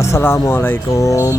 আসসালামু আলাইকুম।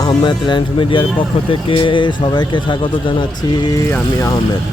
আহমেদ ল্যান্ড মিডিয়ার পক্ষ থেকে সবাইকে স্বাগত জানাচ্ছি, আমি আহমেদ।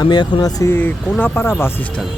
আমি এখন আছি কোনাপাড়া বাস স্ট্যান্ড।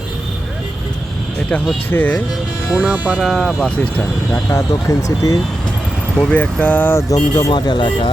এটা হচ্ছে কোনাপাড়া বাস স্ট্যান্ড, ঢাকা দক্ষিণ সিটির খুবই একটা জমজমাট এলাকা।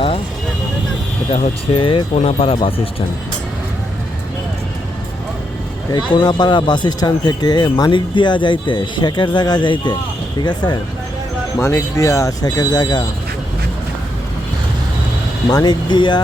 এটা হচ্ছে কোনাপাড়া বাস স্ট্যান্ড। এই কোনাপাড়া বাস স্ট্যান্ড থেকে মানিক দিয়া যাইতে, শেখের জায়গা যাইতে, ঠিক আছে? মানিক দিয়া, শেখের জায়গা। মানিক দিয়া,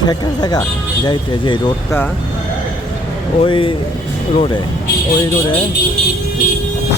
শেখের জায়গা। যাইতে, যে রোডটা, ওই রোডে ওই রোডে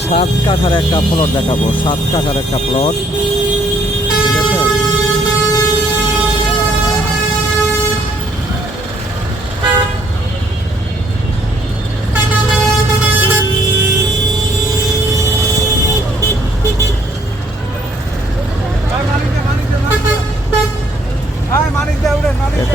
সাত কাঠার একটা প্লট দেখাবো, সাত কাঠার একটা প্লট ঠিক আছে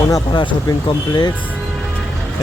এ কোনাপাড়া শপিং কমপ্লেক্স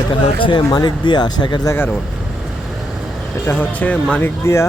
এটা হচ্ছে মানিকদিয়া, শেখের জায়গা রোড এটা হচ্ছে মানিকদিয়া,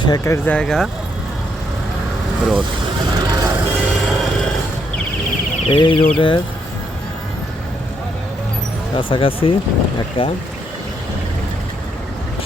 শেখের জায়গা রোড এই রোডের কাছাকাছি একটা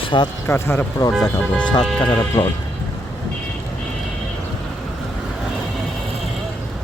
সাত কাঠার প্লট দেখাবো, সাত কাঠার প্লট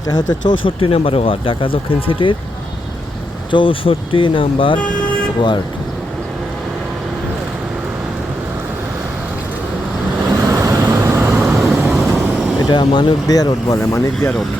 এটা হচ্ছে চৌষট্টি নাম্বার ওয়ার্ড ঢাকা দক্ষিণ সিটির চৌষট্টি নাম্বার ওয়ার্ড। এটা মানিক দিয়া রোড বলে মানিক দিয়া রোড।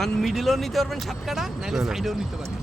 আর মিডিলও নিতে পারবেন সাত কাটা নাহলে। সাইডেও নিতে পারবেন।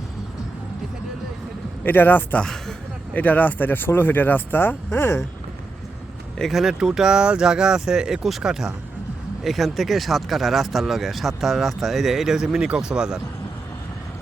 এটা রাস্তা। এটা রাস্তা, এটা ষোলো ফিটের রাস্তা হ্যাঁ? এখানে টোটাল জায়গা আছে একুশ কাঠা। এখান থেকে সাত কাঠা রাস্তার লগে সাতটা রাস্তা। এই যে, এটা হচ্ছে মিনি কক্সবাজার।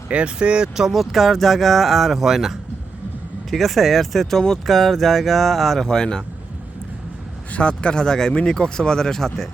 এর সে চমৎকার জায়গা আর হয় না। ঠিক আছে? এর সে চমৎকার জায়গা আর হয় না। সাত কাঠা জায়গায়, মিনি কক্সবাজারের সাথে।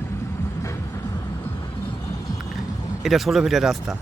এটা ষোলো ফিটের রাস্তা।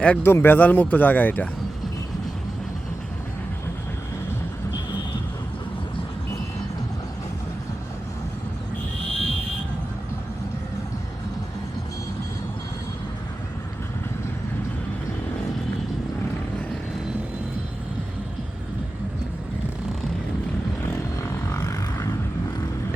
একদম বেজাল মুক্ত জায়গা এটা।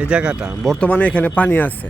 এই জায়গাটা, বর্তমানে এখানে পানি আছে।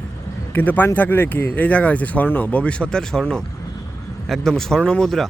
কিন্তু পানি থাকলে কি এই জায়গা হয়েছে স্বর্ণ, ভবিষ্যতের স্বর্ণ? একদম স্বর্ণমুদ্রা,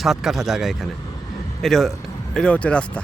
সাত কাঠা জায়গা এখানে। এটা এটা হচ্ছে রাস্তা।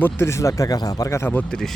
বত্রিশ লাখ টাকা কাঠা পার কাঠা বত্রিশ।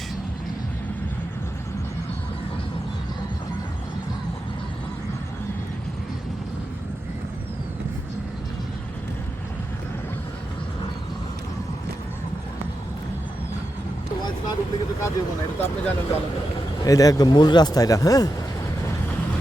এটা একদম মূল রাস্তা এটা হ্যাঁ?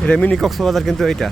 এটা মিনি কক্সবাজার কিন্তু এইটা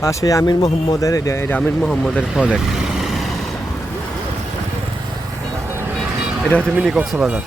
পাশে আমির মোহাম্মদের, এটা এটা আমির মোহাম্মদের প্রজেক্ট এটা হচ্ছে মিনি কক্সবাজার।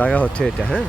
জায়গা হচ্ছে এটা হ্যাঁ?